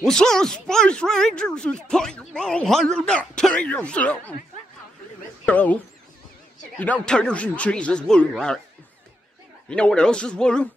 What's up, Space Rangers? It's Peter you not tell you something? So, you know taters and cheese is blue, right? You know what else is blue?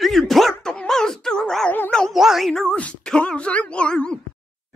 You put the mustard on the wieners, cause they blue.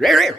Yeah,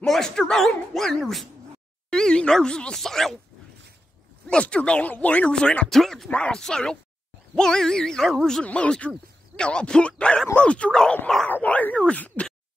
mustard on the wieners. Wieners south. Mustard on the wieners and I touch myself. Wieners and mustard. Gotta put that mustard on my wieners.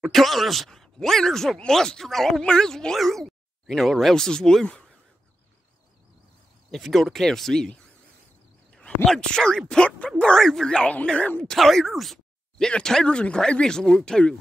Because wieners with mustard on them is blue. You know what else is blue? If you go to KFC, make sure you put the gravy on them taters. Yeah, taters and gravy is blue too.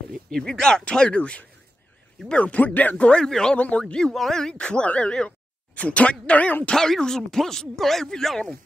If you got taters, you better put that gravy on them or you ain't crap. So take damn taters and put some gravy on them.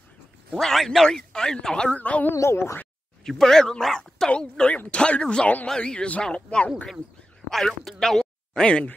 Right now, ain't hurt no more. You better not throw them taters on me as I'm walking out the door. And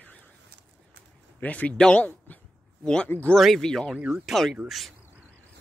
if you don't want gravy on your taters,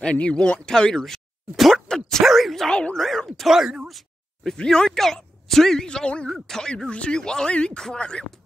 and you want taters, put the cheese on them taters. If you ain't got cheese on your taters, you ain't crap.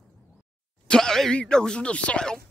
Taters in the south,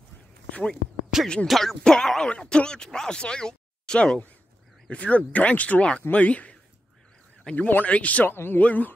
sweet cheese and tater pie, and I touch myself. So, if you're a gangster like me, and you want to eat something woo,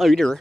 either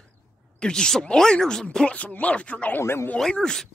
get you some wieners and put some mustard on them wieners,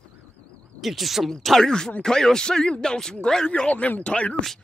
get you some taters from KFC and dump some gravy on them taters,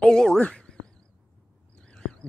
or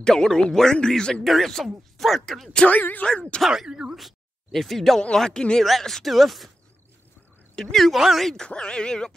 go to Wendy's and get some frickin' cheese and taters. If you don't like any of that stuff, then you ain't crap.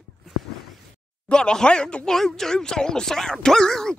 Gotta have the blue juice on the side too.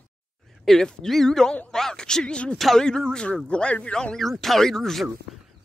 If you don't like cheese and taters or gravy on your taters or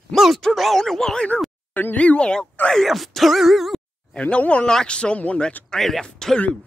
mustard on your wiener, then you are AF2. And no one likes someone that's AF2.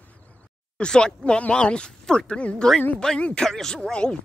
It's like my mom's freaking green bean casserole.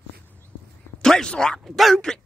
Tastes like dookie.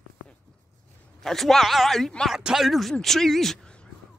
That's why I eat my taters and cheese.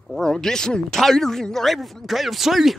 Or I'll get some taters and gravy from KFC.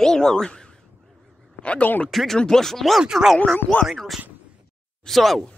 Or I go in the kitchen and put some mustard on them wieners. So,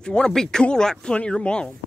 if you want to be cool like plenty of your mom,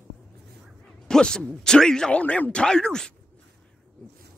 put some cheese on them taters.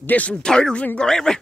Get some taters and gravy.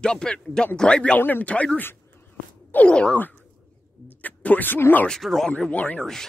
Dump it, dump gravy on them taters. Or put some mustard on them wieners.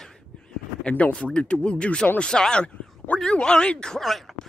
And don't forget the woo juice on the side, or you ain't crap.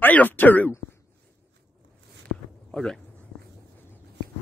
I AF2. Okay.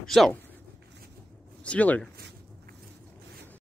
So, see you later.